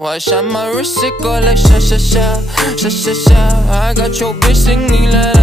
Watch out my wrist, it go like sha sha sha, sha sha sha. I got your bitch singing the.